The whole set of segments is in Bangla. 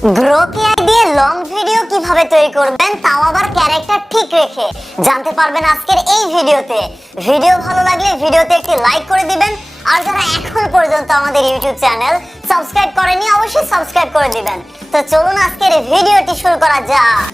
গ্রোপিআই দিয়ে লং ভিডিও কীভাবে তৈরি করবেন, তাও আবার ক্যারেক্টার ঠিক রেখে। জানতে পারবেন আজকের এই ভিডিওতে। ভিডিও ভালো লাগলে ভিডিওতে একটি লাইক করে দিবেন, আর যারা এখন পর্যন্ত আমাদের ইউটিউব চ্যানেল সাবস্ক্রাইব করেনি, অবশ্যই সাবস্ক্রাইব করে দিবেন। তো চলুন আজকের ভিডিওটি শুরু করা যাক।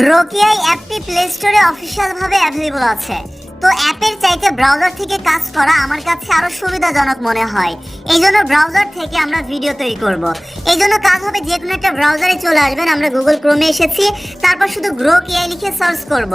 গ্রোকিআই অ্যাপটি প্লে স্টোরে অফিসিয়াল ভাবে অ্যাভেলেবল আছে। তো অ্যাপের চাইতে ব্রাউজার থেকে কাজ করা আমার কাছে আরও সুবিধাজনক মনে হয়। এই জন্য ব্রাউজার থেকে আমরা ভিডিও তৈরি করব। এই জন্য কাজ হবে যে কোনো একটা ব্রাউজারে চলে আসবেন, আমরা গুগল ক্রোমে এসেছি, তারপর শুধু গ্রো কেআই লিখে সার্চ করব।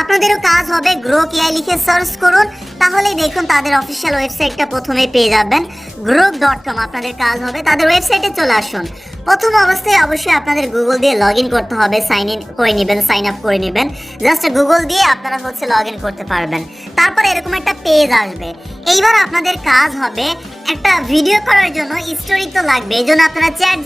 আপনাদেরও কাজ হবে গ্রো কেআই লিখে সার্চ করুন, তাহলেই দেখুন তাদের অফিসিয়াল ওয়েবসাইটটা প্রথমে পেয়ে যাবেন গ্রুপ ডট কম আপনাদের কাজ হবে, তাদের ওয়েবসাইটে চলে আসুন। প্রথম অবস্থায় অবশ্যই আপনাদের গুগল দিয়ে লগ ইন করতে হবে সাইন ইন করে নেবেন সাইন আপ করে নেবেন। জাস্ট গুগল দিয়ে আপনারা হচ্ছে লগ ইন করতে পারবেন। তারপর এরকম একটা পেজ আসবে। এইবার আপনাদের কাজ হবে একটা ভিডিও করার জন্য স্টোরি তো লাগবে, এই জন্য আপনারা চ্যাট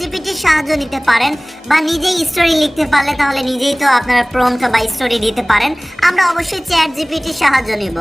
জিপিটির সাহায্য নিতে পারেন বা নিজেই স্টোরি লিখতে পারলে তাহলে নিজেই তো আপনারা প্রম্পট বা স্টোরি দিতে পারেন, আমরা অবশ্যই চ্যাট জিপিটির সাহায্য নিব।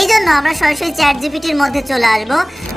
এই জন্য আমরা সরাসরি চ্যাট জিপিটির মধ্যে চলে আসব।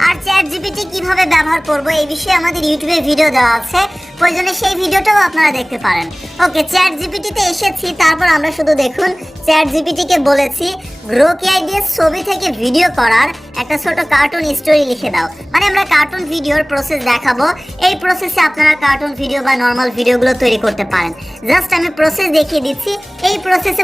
আর চ্যাট জিপিটি কীভাবে ব্যবহার করব এই বিষয়ে আমাদের ইউটিউবে ভিডিও দেওয়া আছে, প্রয়োজনে সেই ভিডিওটাও আপনারা দেখতে পারেন। ওকে চ্যাট জিপিটিতে এসেছি, তারপর আমরা শুধু দেখুন চ্যাট জিপিটিকে বলেছি গ্রোকিআই দিয়ে ছবি থেকে ভিডিও করার একটা ছোট কার্টুন স্টোরি লিখে দাও। মানে আমরা কার্টুন ভিডিওর প্রসেস দেখাবো। এই প্রসেসে আপনারা কার্টুন ভিডিও বা নর্মাল ভিডিওগুলো তৈরি করতে পারেন। জাস্ট আমি প্রসেস দেখিয়ে দিচ্ছি। এই প্রসেসে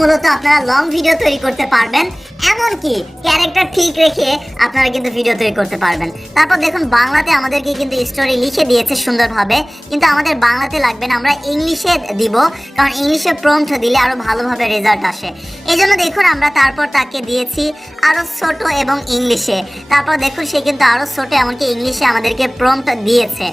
মূলত আপনারা লং ভিডিও তৈরি করতে পারবেন। এমনকি ক্যারেক্টার ঠিক রেখে আপনারা কিন্তু ভিডিও তৈরি করতে পারবেন। তারপর দেখুন, বাংলাতে আমাদেরকে কিন্তু স্টোরি লিখে দিয়েছে সুন্দরভাবে। কিন্তু আমাদের বাংলাতে লাগবে না, আমরা ইংলিশে দিব, কারণ ইংলিশে প্রম্পট দিলে আরও ভালোভাবে রেজাল্ট আসে। এই জন্য দেখুন, আমরা তারপর তাকে দিয়েছি আরও ছোট এবং ইংলিশে। তারপর দেখুন, সে কিন্তু আরও ছোট, এমনকি ইংলিশে আমাদেরকে প্রম্পট দিয়েছে।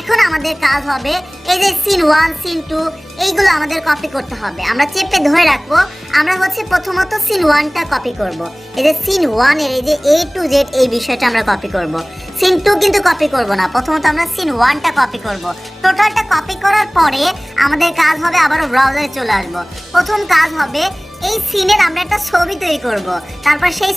এখন আমাদের কাজ হবে, এই যে সিন ওয়ান সিন টু এইগুলো আমাদের কপি করতে হবে আমরা চেপে ধরে রাখব আমরা হচ্ছে প্রথমত সিন ওয়ানটা কপি করব। এই যে সিন ওয়ানের এই যে এ টু জেড এই বিষয়টা আমরা কপি করব। সিন টু কিন্তু কপি করব না প্রথমত আমরা সিন ওয়ানটা কপি করব। টোটালটা কপি করার পরে আমাদের কাজ হবে আবারও ব্রাউজারে চলে আসব প্রথম কাজ হবে, এই সিনের আমরা একটা ছবি তৈরি করব। তারপর সেই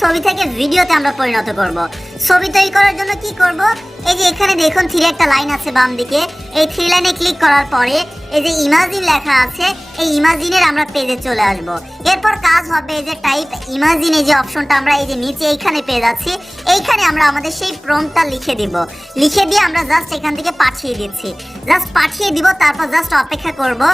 ছবি থেকে ভিডিওতে আমরা পরিণত করব। ছবি তৈরি করার জন্য কি করব এই যে এখানে দেখুন থ্রি একটা লাইন আছে বাম দিকে। এই থ্রি লাইনে ক্লিক করার পরে এই যে ইমাজিন লেখা আছে, এই ইমাজিনের আমরা পেজে চলে আসব। এরপর কাজ হবে এই যে টাইপ ইমাজিন এই যে অপশনটা আমরা এই যে নিচে এইখানে পেয়ে যাচ্ছি এইখানে আমরা আমাদের সেই প্রমটা লিখে দিব। লিখে দিয়ে আমরা জাস্ট এখান থেকে পাঠিয়ে দিচ্ছি। জাস্ট পাঠিয়ে দিব, তারপর জাস্ট অপেক্ষা করব।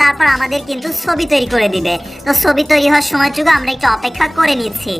তারপর আমাদের কিন্তু ছবি তৈরি করে দিবে। তো ছবি তৈরি হওয়ার সময়টুকু আমরা একটু অপেক্ষা করে নিচ্ছি।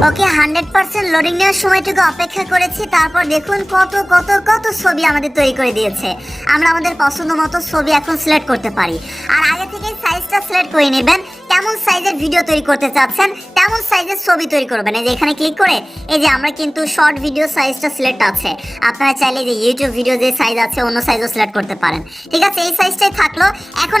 ওকে হান্ড্রেড পার্সেন্ট লোডিং নেওয়ার সময়টুকু অপেক্ষা করেছি। তারপর দেখুন কত কত কত ছবি আমাদের তৈরি করে দিয়েছে। আমরা আমাদের পছন্দ মতো ছবি এখন সিলেক্ট করতে পারি। আর আগে থেকে সাইজটা সিলেক্ট করে নেবেন। কেমন সাইজের ভিডিও তৈরি করতে চাচ্ছেন, তেমন সাইজের ছবি তৈরি করবেন। এই যে এখানে ক্লিক করে, এই যে আমরা কিন্তু শর্ট ভিডিও সাইজটা সিলেক্ট আছে। আপনারা চাইলে যে ইউটিউব ভিডিও যে সাইজ আছে, অন্য সাইজও সিলেক্ট করতে পারেন। ঠিক আছে, এই সাইজটাই থাকল। এখন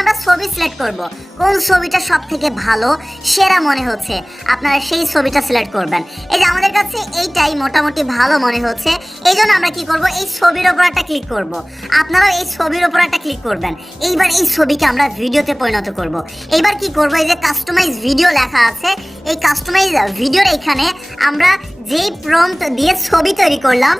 আমরা ছবি সিলেক্ট করব। কোন ছবিটা সব থেকে ভালো, সেরা মনে হচ্ছে? আপনারা সেই ছবিটা সিলেক্ট করবেন। এই যে আমাদের কাছে এইটাই মোটামুটি ভালো মনে হচ্ছে। এই জন্য আমরা কি করব? এই ছবির ওপর একটা ক্লিক করব। আপনারাও এই ছবির ওপর একটা ক্লিক করবেন। এইবার এই ছবিকে আমরা ভিডিওতে পরিণত করব। এইবার কি করব? এই যে কাস্টমাইজ ভিডিও লেখা আছে, এই কাস্টমাইজ ভিডিওর এখানে আমরা যেই প্রম্পট দিয়ে ছবি তৈরি করলাম,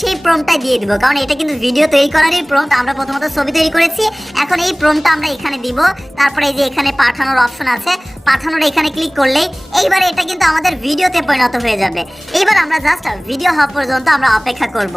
সেই প্রম্পটটা দিয়ে দিব। কারণ এটা কিন্তু ভিডিও তৈরি করারই প্রম্পট আমরা প্রথমত ছবি তৈরি করেছি। এখন এই প্রম্পটটা আমরা এখানে দিব। তারপরে এই যে এখানে পাঠানোর অপশন আছে, পাঠানোর এখানে ক্লিক করলেই এইবার এটা কিন্তু আমাদের ভিডিওতে পরিণত হয়ে যাবে। এইবার আমরা জাস্ট ভিডিও হওয়া পর্যন্ত আমরা অপেক্ষা করব।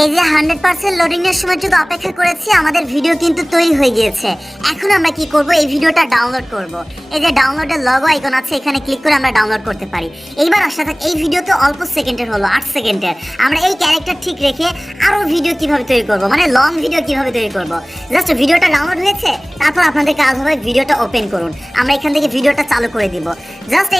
এই যে হান্ড্রেড পার্সেন্ট লোডিং এর সময়টুকু অপেক্ষা করেছি, আমাদের ভিডিও কিন্তু তৈরি হয়ে গিয়েছে। এখন আমরা কি করব? এই ভিডিওটা ডাউনলোড করব। এই যে ডাউনলোডের লগো আইকন আছে, এখানে ক্লিক করে আমরা ডাউনলোড করতে পারি। এইবার আসা থাক, এই ভিডিও তো অল্প সেকেন্ডের হলো, আট সেকেন্ডের আমরা এই ক্যারেক্টার ঠিক রেখে আরও ভিডিও কীভাবে তৈরি করব? মানে লং ভিডিও কীভাবে তৈরি করব? জাস্ট ভিডিওটা ডাউনলোড হয়েছে, তারপর আপনাদের কাজ হবে ভিডিওটা ওপেন করুন। আমরা এখান থেকে ভিডিওটা চালু করে দিব। জাস্ট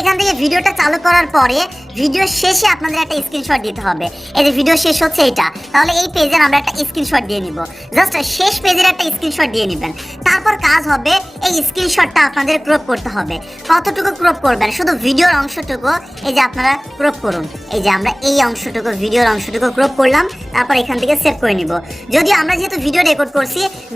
এখান থেকে ভিডিওটা চালু করার পরে ভিডিও শেষে আপনাদের একটা স্ক্রিনশট দিতে হবে। এই যে ভিডিও শেষ হচ্ছে এটা, তাহলে এই পেজের আমরা একটা স্ক্রিনশট দিয়ে নিব। জাস্ট শেষ পেজের একটা স্ক্রিনশট দিয়ে নেবেন। তারপর কাজ হবে, এই স্ক্রিনশটটা আপনাদের ক্রপ করতে হবে। কতটুকু ক্রপ করবেন? শুধু ভিডিওর অংশটুকু, এই যে আপনারা ক্রপ করুন। এই যে আমরা এই অংশটুকু ভিডিওর অংশটুকু ক্রপ করলাম, তারপর এখান থেকে সেভ করে নিব। যদি আমরা যেহেতু ভিডিও রেকর্ড করছি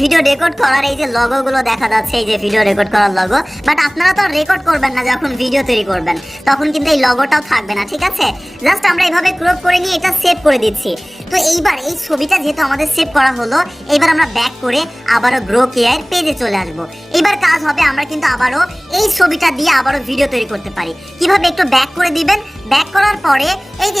ভিডিও রেকর্ড করার এই যে লগোগুলো দেখা যাচ্ছে, এই যে ভিডিও রেকর্ড করার লগো বাট আপনারা তো রেকর্ড করবেন না যখন ভিডিও তৈরি করবেন, তখন কিন্তু এই লগোটাও থাকবে না। ঠিক আছে? জাস্ট আমরা এভাবে ক্রপ করে নিয়ে এটা সেভ করে দিচ্ছি। তো এইবার এই ছবিটা যেহেতু আমাদের সেভ করা হলো, এইবার আমরা ব্যাক করে আবারও গ্রো কেয়ার পেজে চলে আসব। এবার কাজ হবে আমরা কিন্তু আবারও এই ছবিটা দিয়ে আবারও ভিডিও তৈরি করতে পারি। কীভাবে একটু ব্যাক করে দিবেন? ব্যাক করার পরে এই যে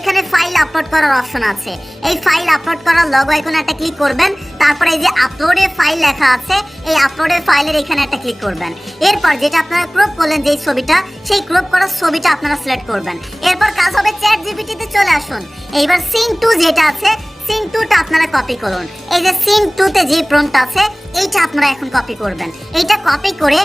এখানে ফাইল আপলোড করার অপশন আছে। এই ফাইল আপলোড করার লগো আইকনে একটা ক্লিক করবেন, তারপরে এই যে আপলোডে ফাইল লেখা আছে, এই আপলোডের ফাইলের এখানে একটা ক্লিক করবেন। এরপর যেটা আপনারা ক্রপ করলেন যেই ছবিটা, সেই ক্রপ করার ছবিটা আপনারা সিলেক্ট করবেন। এরপর কাজ হবে চ্যাট জিপিটিতে চলে আসুন। এইবার সিন টু যেটা আছে সিন টুটা আপনারা কপি করুন। এই যে সিন টুতে যে প্রম্পট আছে এইটা আপনারা এখন কপি করবেন। এইটা কপি করে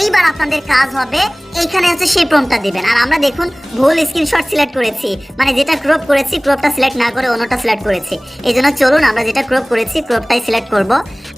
এইবার আপনাদের কাজ হবে, এইখানে হচ্ছে সেই প্রমটা দেবেন। আর আমরা দেখুন, ভুল স্ক্রিনশট সিলেক্ট করেছি। মানে যেটা ক্রপ করেছি ক্রপটা সিলেক্ট না করে অন্যটা সিলেক্ট করেছি। এই জন্য চলুন, আমরা যেটা ক্রপ করেছি ক্রপটাই সিলেক্ট করব।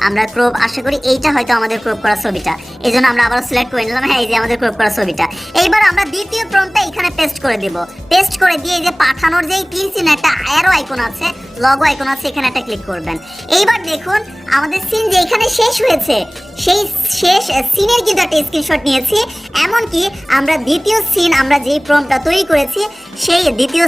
আমরা ক্রপ আশা করি এইটা হয়তো আমাদের ক্রপ করা ছবিটা। এই জন্য আমরা আবার সিলেক্ট করে নিলাম হ্যাঁ এই যে আমাদের ক্রপ করা ছবিটা। এইবার আমরা দ্বিতীয় প্রম্পটটা এখানে পেস্ট করে দেব। পেস্ট করে দিয়ে এই যে পাঠানোর যেই তীর চিহ্ন, একটা অ্যারো আইকন আছে লগো আইকন আছে, এখানে একটা ক্লিক করবেন। এইবার দেখুন, আমাদের সিন যে এখানে শেষ হয়েছে, সেই শেষ সিনের কিন্তু একটা স্ক্রিনশট নিয়েছি। এমনকি আমরা দ্বিতীয় সিন আমরা যেই প্রম্পটটা তৈরি করেছি, সেই দ্বিতীয়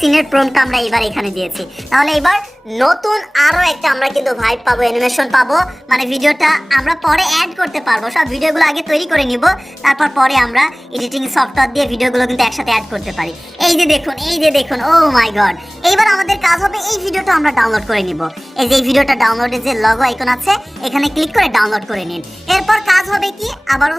সিনের প্রম্পটটা আমরা এবার এখানে দিয়েছি। তাহলে এবার নতুন আরও একটা আমরা কিন্তু ভাইব পাবো অ্যানিমেশন পাবো। মানে ভিডিওটা আমরা পরে অ্যাড করতে পারব। সব ভিডিওগুলো আগে তৈরি করে নিব, তারপর পরে আমরা এডিটিং সফটওয়্যার দিয়ে ভিডিওগুলো কিন্তু একসাথে অ্যাড করতে পারি। এই যে দেখুন, এই যে দেখুন ও মাই গড এইবার আমাদের কাজ হবে এই ভিডিওটা আমরা ডাউনলোড করে নিব। এই যে এই ভিডিওটা ডাউনলোডের যে লগো আইকন আছে, এখানে ক্লিক করে ডাউনলোড করে নিন। এরপর কাজ হবে কি? আবারও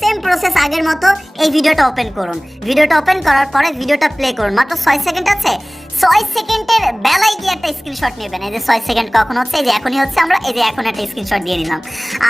সেম প্রসেস আগের মতো এই ভিডিওটা ওপেন করুন। ভিডিওটা ওপেন করার পরে ভিডিওটা প্লে করুন। মাত্র ছয় সেকেন্ড আছে? ছয় সেকেন্ডের বেলায় গিয়ে একটা স্ক্রিনশট নেবেন। এই যে ছয় সেকেন্ড কখন হচ্ছে, এই যে এখনই হচ্ছে, আমরা এই যে এখন একটা স্ক্রিনশট দিয়ে নিলাম।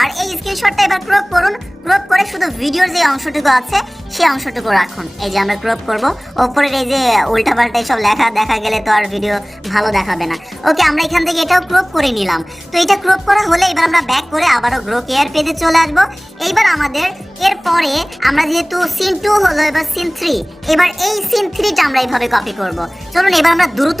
আর এই স্ক্রিনশটটা এবার প্রয়োগ করুন ক্রপ করে শুধু ভিডিওর যে অংশটুকু আছে, সেই অংশটুকু রাখুন। এই যে আমরা ক্রপ করব, ওপরের এই যে উল্টাপাল্টা সব লেখা দেখা গেলে তো আর ভিডিও ভালো দেখাবে না। ওকে, আমরা এখান থেকে এটাও ক্রপ করে নিলাম। তো এটা ক্রপ করা হলে এবার আমরা ব্যাক করে আবারও গ্রো কেয়ার পেজে চলে আসব। এইবার আমাদের এরপরে আমরা যেহেতু সিন টু হলো, এবার সিন থ্রি এবার এই সিন থ্রিটা আমরা এইভাবে কপি করব। চলুন, এবার আমরা দ্রুত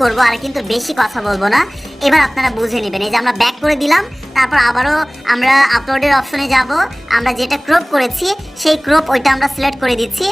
করব, আর কিন্তু বেশি কথা বলব না। এবার আপনারা বুঝে নেবেন। এই যে আমরা ব্যাক করে দিলাম তারপর আবারও আমরা আপলোডের অপশনে যাব। আমরা যেটা ক্রপ করেছি, সেই ক্রপ ওইটা আমরা সিলেক্ট করে দিচ্ছি।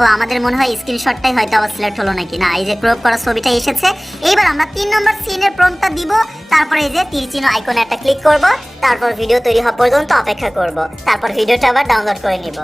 ও, আমাদের মনে হয় স্ক্রিনশটটাই হয়তো আবার সিলেক্ট হলো নাকি? না, এই যে ক্রপ করা ছবিটা এসেছে। এইবার আমরা তিন নম্বর সিনের প্রমটা দিব। তারপরে এই যে তীর চিহ্ন আইকনে একটা ক্লিক করব। তারপর ভিডিও তৈরি হওয়া পর্যন্ত অপেক্ষা করব। তারপর ভিডিওটা আবার ডাউনলোড করে নিব।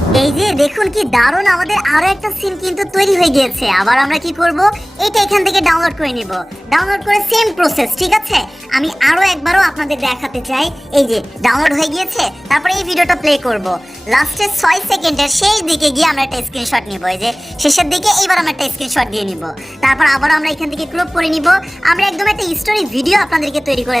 এই যে দেখুন কি দারুণ আমাদের আরও একটা সিন কিন্তু তৈরি হয়ে গিয়েছে। আবার আমরা কি করব? এটা এখান থেকে ডাউনলোড করে নিব। ডাউনলোড করে সেম প্রসেস ঠিক আছে? আমি আরও একবারও আপনাদের দেখাতে চাই। এই যে ডাউনলোড হয়ে গিয়েছে, তারপরে এই ভিডিওটা প্লে করব। লাস্টে ছয় সেকেন্ডের শেষ দিকে গিয়ে আমরা একটা স্ক্রিনশট নিব। এই যে শেষের দিকে এইবার আমরা একটা স্ক্রিনশট দিয়ে নিব। তারপর আবার আমরা এখান থেকে ক্রপ করে নিব। আমরা একদম একটা স্টোরি ভিডিও আপনাদেরকে তৈরি করে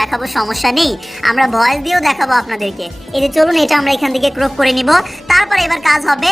দেখাবো, সমস্যা নেই। আমরা ভয়েস দিয়েও দেখাবো আপনাদেরকে। এই যে চলুন, এটা আমরা এখান থেকে ক্রপ করে নিব। তারপর এবার কাজ হবে।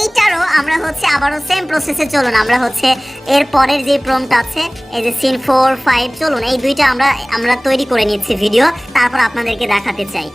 এইটারও আমরা হচ্ছে আবারও সেম প্রসেসে চলুন। আমরা হচ্ছে এর পরের যে প্রমটা আছে, এই যে সিন ফোর ফাইভ চলুন। এই দুইটা আমরা আমরা তৈরি করে নিচ্ছি ভিডিও তারপর আপনাদেরকে দেখাতে চাই।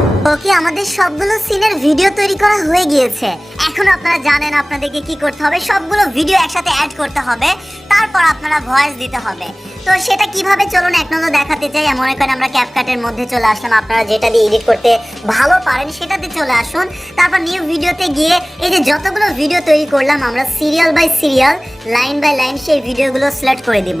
ওকে, আমাদের সবগুলো সিনের ভিডিও তৈরি করা হয়ে গিয়েছে। এখন আপনারা জানেন আপনাদেরকে কি করতে হবে। সবগুলো ভিডিও একসাথে অ্যাড করতে হবে। তারপর আপনারা ভয়েস দিতে হবে। তো সেটা কীভাবে চলুন এক নজর দেখাতে চাই। মনে করেন আমরা ক্যাপকাটের মধ্যে চলে আসলাম। আপনারা যেটা দিয়ে এডিট করতে ভালো পারেন সেটাতে চলে আসুন। তারপর নিউ ভিডিওতে গিয়ে এই যে যতগুলো ভিডিও তৈরি করলাম, আমরা serial by serial line by line সেই ভিডিওগুলো সিলেক্ট করে দিব।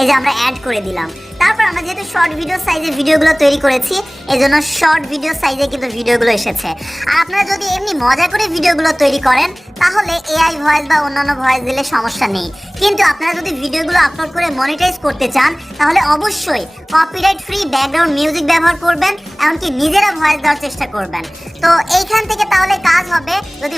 এই যে আমরা অ্যাড করে দিলাম। তারপর আমরা যেহেতু শর্ট ভিডিও সাইজের ভিডিওগুলো তৈরি করেছি, এজন্য শর্ট ভিডিও সাইজে কিন্তু ভিডিওগুলো এসেছে। আর আপনারা যদি এমনি মজা করে ভিডিওগুলো তৈরি করেন, তাহলে এআই ভয়েস বা অন্যান্য ভয়েস দিলে সমস্যা নেই। কিন্তু আপনারা যদি ভিডিওগুলো আপলোড করে মনিটাইজ করতে চান, তাহলে অবশ্যই কপিরাইট ফ্রি ব্যাকগ্রাউন্ড মিউজিক ব্যবহার করবেন, এমনকি নিজেরা ভয়েস দেওয়ার চেষ্টা করবেন। তো এইখান থেকে তাহলে কাজ হবে, যদি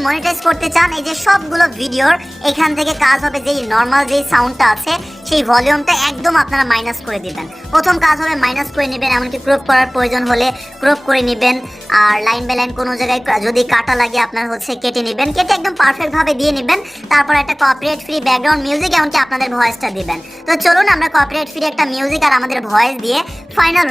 মনিটাইজ করতে চান, এই যে সবগুলো ভিডিওর এখান থেকে কাজ হবে যেই নর্মাল যেই সাউন্ডটা আছে সেই ভলিউমটা একদম আপনারা মাইনাস করে দিবেন। প্রথম কাজ হবে মাইনাস করে নেবেন, এমনকি ক্রপ করার প্রয়োজন হলে ক্রপ করে নেবেন। আর লাইন বাই লাইন কোনো জায়গায় যদি কাটা লাগে, আপনার হচ্ছে কেটে নেবেন। কেটে একদম পারফেক্ট ভাবে দিয়ে নেবেন। তারপর একটা কপিরাইট ফ্রি ব্যাকগ্রাউন্ড মিউজিক এমনকি আপনাদের ভয়েসটা দিবেন। তো চলুন আমরা কপিরাইট ফ্রি একটা মিউজিক আর আমাদের ভয়েস দিয়ে ফাইনাল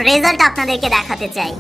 রেজাল্ট আপনাদেরকে দেখাতে চাই।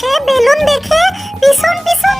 সে বেলুন দেখে পিছন পিছন